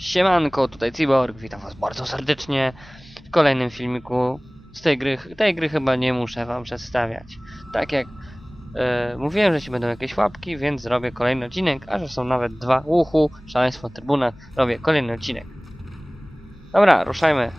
Siemanko, tutaj Cyborg, witam was bardzo serdecznie w kolejnym filmiku z tej gry. Tej gry chyba nie muszę wam przedstawiać. Tak jak e, mówiłem, że się będą jakieś łapki, więc zrobię kolejny odcinek, a że są nawet dwa. Uhu, szaleństwo trybuna, robię kolejny odcinek. Dobra, ruszajmy.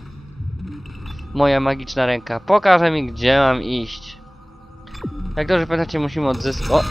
Moja magiczna ręka pokaże mi, gdzie mam iść. Jak dobrze pamiętacie, musimy odzyskać...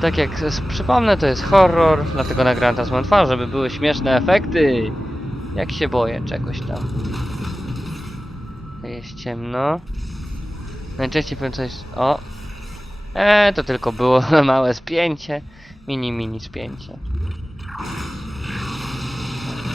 Tak jak przypomnę, to jest horror, dlatego nagrałem mam twarz, żeby były śmieszne efekty. Jak się boję czegoś tam. Jest ciemno. Najczęściej powiem coś... O! Eee, to tylko było małe spięcie. Mini, mini spięcie.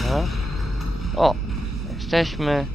Dobra. O! Jesteśmy.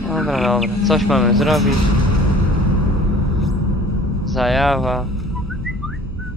Dobra, dobra. Coś mamy zrobić. Zajawa.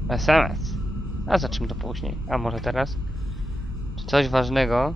SMS. A za czym to później? A może teraz? Czy coś ważnego?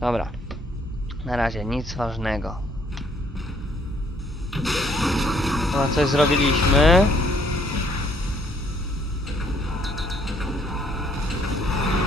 Dobra. Na razie nic ważnego. No, coś zrobiliśmy.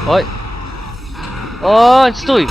Oj! O, stój!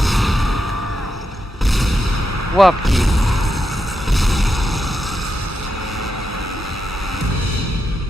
Łapki.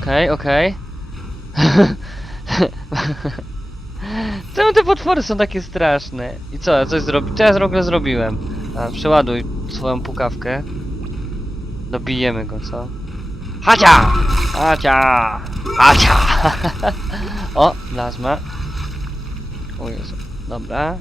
Okej, okej. Czemu te potwory są takie straszne? I co, ja coś zrobić? Co ja w ogóle zrobiłem? A, przeładuj swoją pukawkę. Dobijemy go, co? Hacia! Hacia! Hacia! o, plazma. O Jezu. Dobra.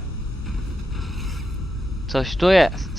Coś tu jest.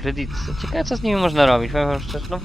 Kredyty. Ciekawe co z nimi można robić, powiem wam szczerze. No.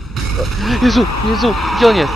Jezu, Jezu, gdzie on jest?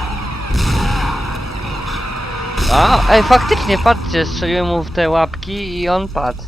A, ej, faktycznie, patrzcie, strzeliłem mu w te łapki i on padł.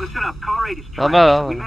Listen up, car 8 is Dobra, dobra.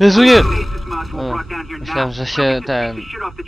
Jezu, nie! O, myślałem, że się ten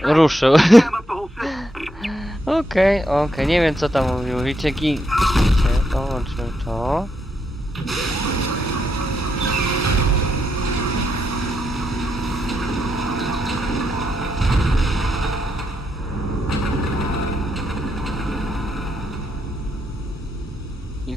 ruszył. Okej, okej, nie wiem co tam mówił. Wiecie, gi... Połączmy to. I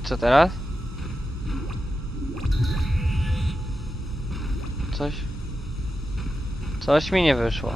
co teraz? Coś... Coś mi nie wyszło.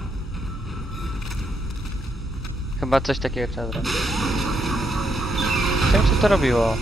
Chyba coś takiego trzeba zrobić. Co to robiło.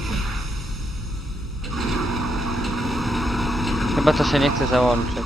Chyba to się nie chce załączyć.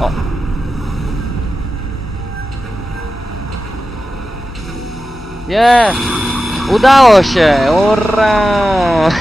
O! Nie! Udało się! Ura!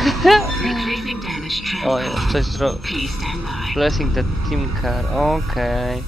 O, jest coś zro... Please stand by. Blessing the team car, okej.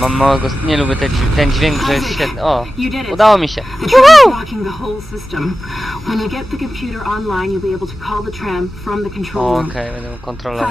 Mam małego... nie lubię ten, dźwię- ten dźwięk, że jest świetny. O! Udało mi się! Okej, room. będę mógł kontrolować.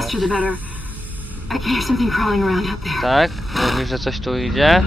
Tak? Mówisz, że coś tu idzie?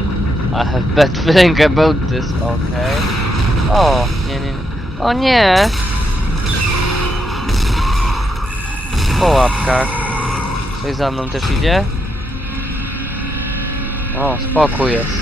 I have bad feeling about this, okej. O, nie, nie, nie. O nie! Po łapkach. Coś za mną też idzie? O, spokój jest.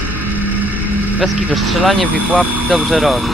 Bez kitu, strzelanie w ich łapki dobrze robi.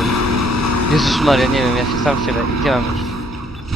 Jezus Maria, nie wiem, ja się sam siebie... Gdzie mam iść?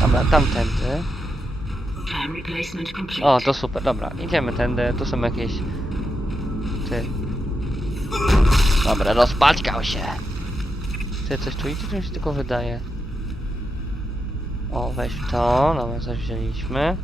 Dobra, tamtędy. O, to super, dobra, idziemy tędy, tu są jakieś... Ty. Dobra, rozpaćkał się. Ty, coś tu idzie, czy mi się tylko wydaje? O, weź to, dobra, coś wzięliśmy.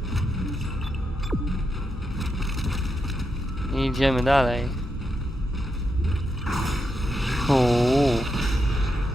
I idziemy dalej.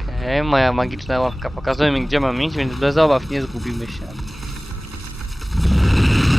Okej, moja magiczna łapka pokazuje mi, gdzie mam iść, więc bez obaw nie zgubimy się.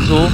Zu.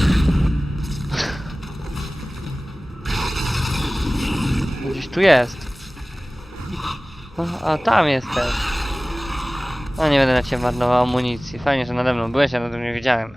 Gdzieś tu jest. O, A tam jesteś. No nie będę na ciebie marnował amunicji. Fajnie, że nade mną byłeś, a na tym nie wiedziałem.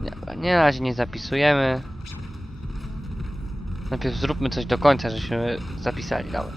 Dobra, nie na razie nie zapisujemy. Najpierw zróbmy coś do końca, żeśmy zapisali, dobra.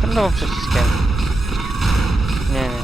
Trudno przyciskiem. Nie, nie.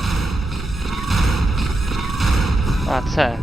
A, C.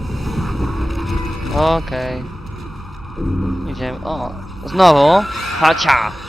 Okej. Idziemy. O, znowu. Hacia.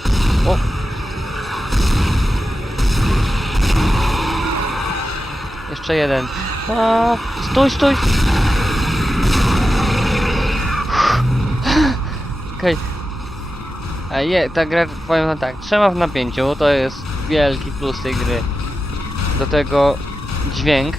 Jeszcze jeden. O, stój, stój. Okej. A je, ta gra, powiem wam tak, trzyma w napięciu, to jest wielki plus tej gry. Do tego dźwięk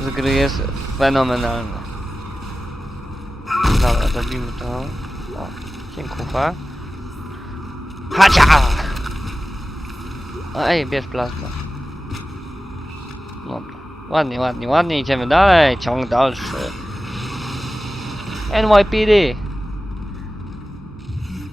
z gry jest fenomenalny. Dobra, zrobimy to. O, dziękuję. Hacia! Ej, bierz plazmę. Dobra. Ładnie, ładnie, ładnie, idziemy dalej. Ciąg dalszy. NYPD!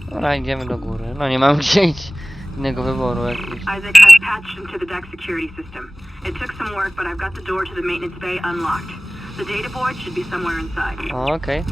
Dobra, idziemy do góry. No nie mam gdzie iść. Innego wyboru jakiegoś. Isaac, I've patched into the deck security system. It took some work, but I've got the door to the maintenance bay unlocked. The data board should be somewhere inside. Okej.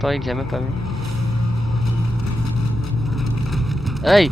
To idziemy pewnie. Ej!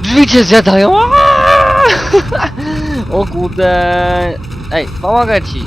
Drzwi cię zjadają! O kurde! Ej, pomogę ci!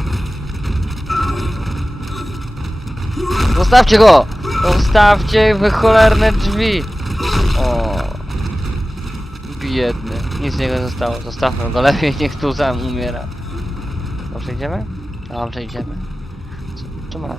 Zostawcie go! Zostawcie wy cholerne drzwi! O. Biedny. Nic z niego nie zostało. Zostawmy go lepiej, niech tu sam umiera. Dobrze idziemy? Dobrze idziemy. Co, co mamy?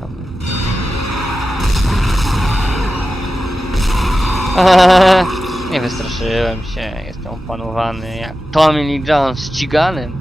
Eee, nie wystraszyłem się, jestem opanowany jak Tommy Lee Jones ściganym.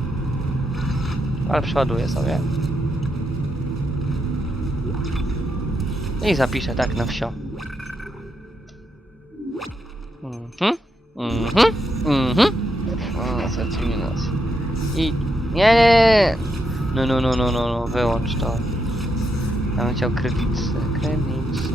Ale przeładuję sobie. I zapiszę tak na wsio. Mhm, mhm, mhm. O, serce minus. I... Nie, nie. No, no, no, no, no, no, wyłącz to. Ja bym chciał kredycy, kredycy.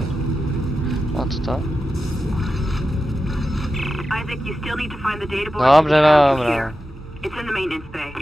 O, co to? Isaac, you still need to find the data board. Dobrze, to the tram dobra. computer. It's in the maintenance bay.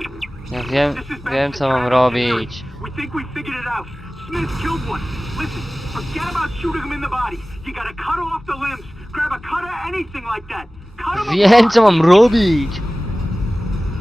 Ja wiem, wiem co mam robić. We think we figured it out. Smith killed one. Listen, forget about shooting him in the body. You gotta cut off the limbs. Grab a cutter, anything like that. Cut him Wiem co mam robić!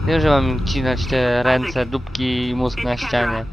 Wiem, że mam cinać te ręce, dupki i mózg na ścianie.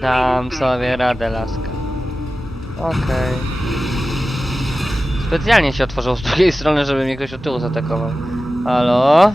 Dam sobie radę, laska. Okej. Specjalnie się otworzył z drugiej strony, żeby mnie ktoś od tyłu zaatakował. Halo?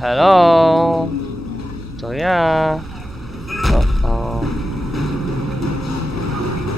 Hello? To ja. O, o.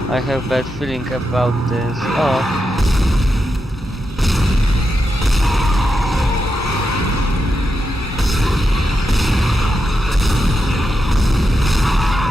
I have bad feeling about this. O.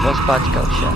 Rozpaćkał się.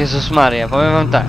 Jezus Maria, powiem wam tak.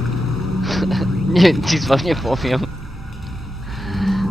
nie, nic wam nie powiem.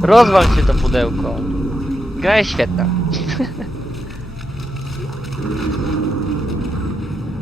Rozwal się to pudełko. Gra jest świetna.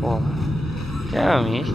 o. Gdzie mam iść?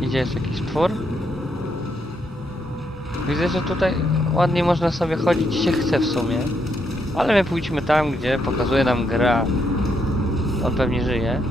Idzie jeszcze jakiś twór? Widzę, że tutaj ładnie można sobie chodzić się chce w sumie. Ale my pójdźmy tam, gdzie pokazuje nam gra. On pewnie żyje.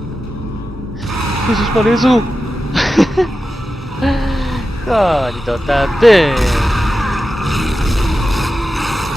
Jezus Pan Jezu! Chodź do taty!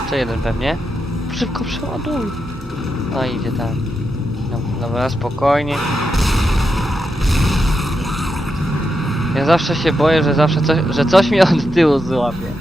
Jeszcze jeden pewnie. Szybko przeładuj! No idzie tam. Dobra, dobra, spokojnie. Ja zawsze się boję, że zawsze coś, że coś mnie od tyłu złapie.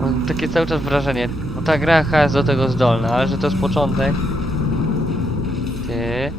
Mam takie cały czas wrażenie. No ta gra jest do tego zdolna, ale że to jest początek. Ty.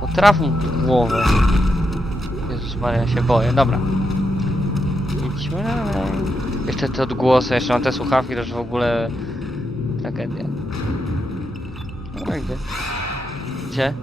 No traf głowę. Jezus Maria, się boję. Dobra. Idźmy dalej. Jeszcze te odgłosy, jeszcze mam te słuchawki, to już w ogóle... Tragedia. Dobra, gdzie? Gdzie?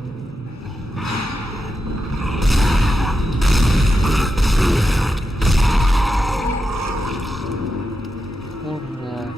Kurde.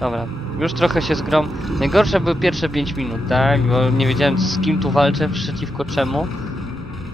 Dobra, już trochę się zgrom. Najgorsze były pierwsze 5 minut, tak? Bo nie wiedziałem z kim tu walczę, przeciwko czemu.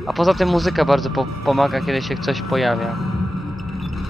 A poza tym muzyka bardzo po pomaga, kiedy się coś pojawia.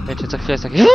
Wiecie, co chwilę jest takie...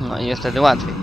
No i jest wtedy łatwiej.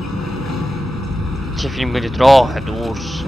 Dzisiaj film będzie trochę dłuższy.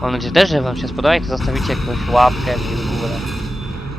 Mam nadzieję też, że wam się spodoba i to zostawicie jakąś łapkę w górę.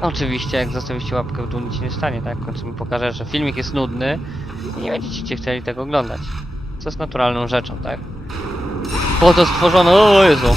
Oczywiście, jak zostawicie łapkę w dół, nic się nie stanie, tak? W końcu mi pokaże, że filmik jest nudny i nie będziecie chcieli tego oglądać. Co jest naturalną rzeczą, tak? Po to stworzono... O Jezu!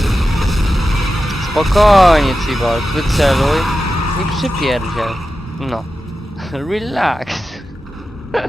Spokojnie, Cyborg, wyceluj i przypierdziel. No. Relax.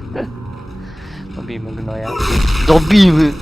Dobijmy gnoja. Dobijmy!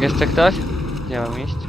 Jeszcze ktoś? Gdzie mam iść?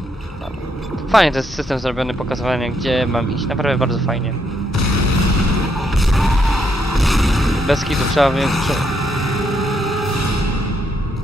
Fajnie to jest system zrobiony, pokazywania gdzie mam iść. Naprawdę bardzo fajnie. Bez kitu trzeba więc...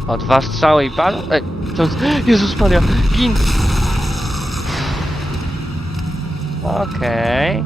O, dwa strzały i padł? Ej, co... Jezus Maria, gin! Okej.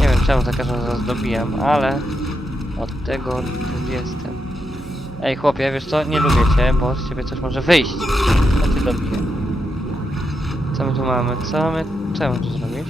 Nie wiem czemu za każdym razem dobijam, ale... Od tego tu jestem. Ej chłopie, wiesz co? Nie lubię cię, bo z ciebie coś może wyjść. Ja cię dobiję. Co my tu mamy? Co my... Co ja mam tu zrobić?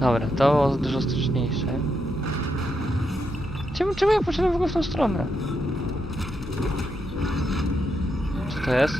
Dobra, to było dużo straszniejsze. Czemu, czemu ja poszedłem w ogóle w tą stronę? Co to jest?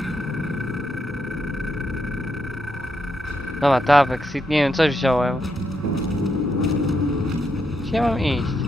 Dobra, tab, exit, nie wiem, coś wziąłem. Gdzie mam iść?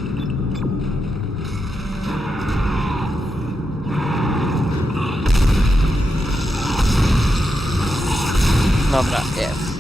Dobra, jest.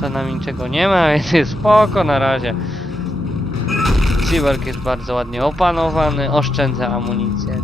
Za nami niczego nie ma, więc jest spoko na razie. Cyborg jest bardzo ładnie opanowany, oszczędza amunicję.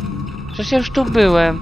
Przecież ja tu byłem.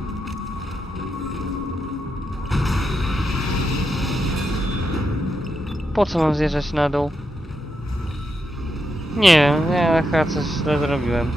Po co mam zjeżdżać na dół? Nie, nie, chyba coś źle zrobiłem.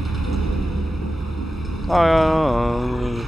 Oj, oj, oj.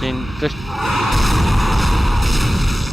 Dzień, ktoś...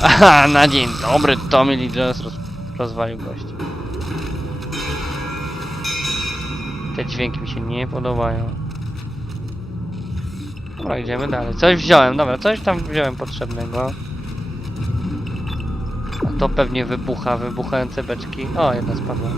Aha, na dzień dobry, Tommy Lee Jones roz, rozwalił gość. Te dźwięki mi się nie podobają. Dobra, idziemy dalej. Coś wziąłem, dobra, coś tam wziąłem potrzebnego. A to pewnie wybucha, wybuchające beczki. O, jedna spadła.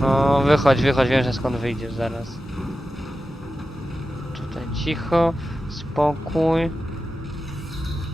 No, wychodź, wychodź, wiem, że skąd wyjdziesz zaraz. Tutaj cicho, spokój.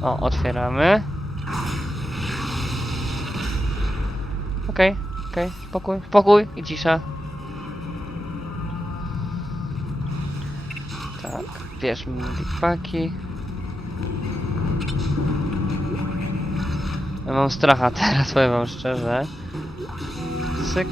O, otwieramy. Okej, okej, spokój, spokój i cisza. Tak, bierzmy bigpaki. Ja mam stracha teraz, powiem wam szczerze. Syk.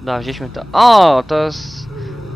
Dobra, wzięliśmy to. O, to jest...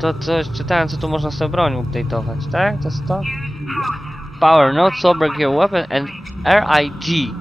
To coś, czytałem co tu można sobie broń update'ować, tak? To jest to? Power Node, Sober Gear Weapon and RIG.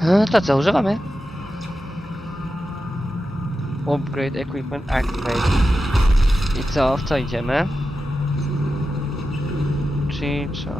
E, To co, używamy? Upgrade Equipment Activate. I co, w co idziemy? Co?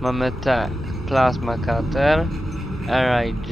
Mamy tak, Plasma Cutter, RIG,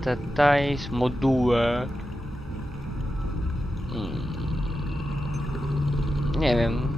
Statais, modułę. Mm, Nie wiem.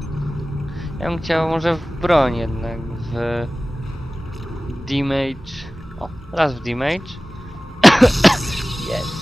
Ja bym chciał może w broń jednak, w damage. O, raz w damage. yes.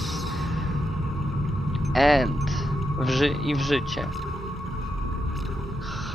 And w ży i w życie.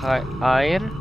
Hi air.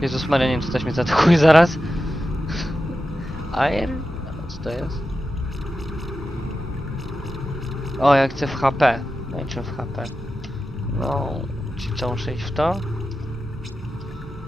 Jezus Maria, nie wiem czy coś mnie zaatakuje zaraz. Air? Co to jest? O, ja chcę w HP. No w HP? No, czy muszę iść w to?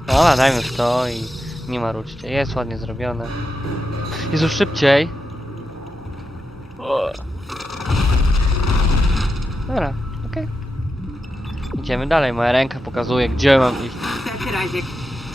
No, dajmy w to i nie marudźcie. Jest ładnie zrobione. Jezu, szybciej! Dobra, okej. Idziemy dalej, moja ręka pokazuje, gdzie mam iść. That's it, Isaac.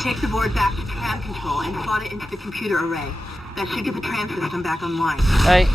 Take the board back to command control and plot it into the computer array. That should get the tram system back online. Ej!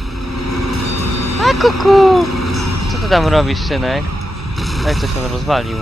A kuku! Co ty tam robisz, synek? Ej, coś on rozwalił.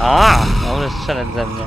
A, dobry strzelec ze mnie.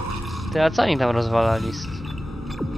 Ty, a co oni tam rozwalali?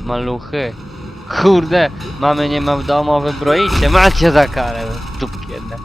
Maluchy. Kurde, mamy nie ma w domu, wybroicie, macie za karę, dupki jedne.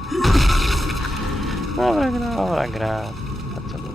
Dobra gra, dobra gra. A co to?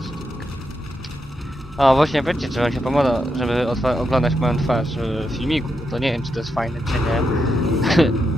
O, właśnie wiecie, czy wam się pomoże, żeby oglądać moją twarz w filmiku, to nie wiem, czy to jest fajne, czy nie.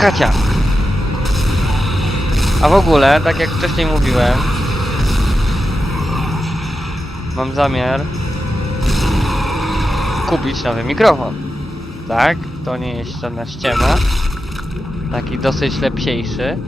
Hacia! A w ogóle, tak jak wcześniej mówiłem, mam zamiar kupić nowy mikrofon. Tak? To nie jest żadna ściema. Taki dosyć lepsiejszy.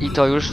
I to już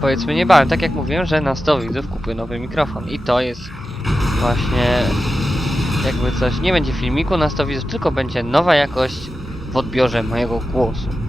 powiedzmy niebawem. Tak jak mówiłem, że na 100 widzów kupię nowy mikrofon. I to jest właśnie jakby coś. Nie będzie filmiku na 100 widzów, tylko będzie nowa jakość w odbiorze mojego głosu.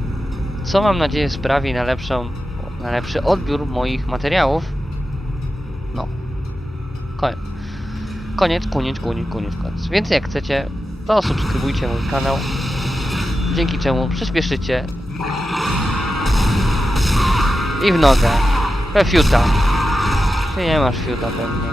Co mam nadzieję sprawi na lepszą, na lepszy odbiór moich materiałów. No. Koniec. Koniec, koniec, koniec, koniec, koniec. Więc jak chcecie, to subskrybujcie mój kanał. Dzięki czemu przyspieszycie. I w nogę. We fiuta. Ty nie masz fiuta pewnie.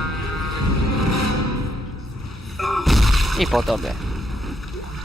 I po tobie.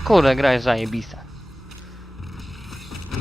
Kurde, gra jest.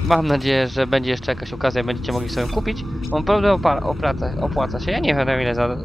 Mam nadzieję, że będzie jeszcze jakaś okazja i będziecie mogli sobie kupić. Problem opa- opłaca, opłaca się. Ja nie wiem ile za...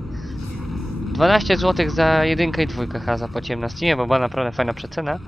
12 zł za jedynkę i dwójkę chyba zapłaciłem na Steamie, bo była naprawdę fajna przecena.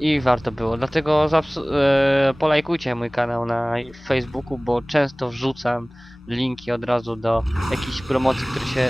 I warto było. Dlatego e, polajkujcie mój kanał na Facebooku, bo często wrzucam linki od razu do jakichś promocji, które się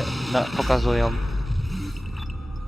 pokazują.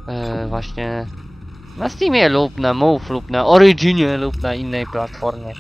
E, właśnie na Steamie lub na Move lub na Originie lub na innej platformie,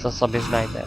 co sobie znajdę.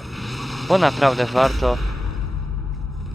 Bo naprawdę warto,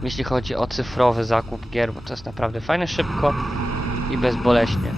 jeśli chodzi o cyfrowy zakup gier, bo to jest naprawdę fajne, szybko i bezboleśnie.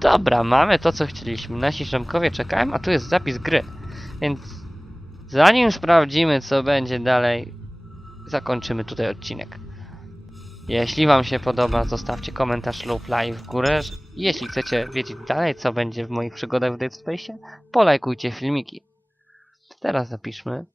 Dobra, mamy to co chcieliśmy. Nasi ziomkowie czekają, a tu jest zapis gry. Więc zanim sprawdzimy co będzie dalej, zakończymy tutaj odcinek. Jeśli wam się podoba, zostawcie komentarz lub like w górę. Jeśli chcecie wiedzieć dalej, co będzie w moich przygodach w Dead Space, polajkujcie filmiki. Teraz zapiszmy.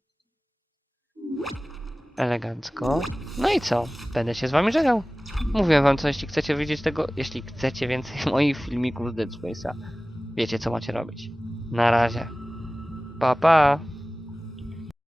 Elegancko. No i co? Będę się z wami żegnał. Mówiłem wam co, jeśli chcecie wiedzieć tego, jeśli chcecie więcej moich filmików z Dead Space'a, wiecie co macie robić. Na razie. Pa pa!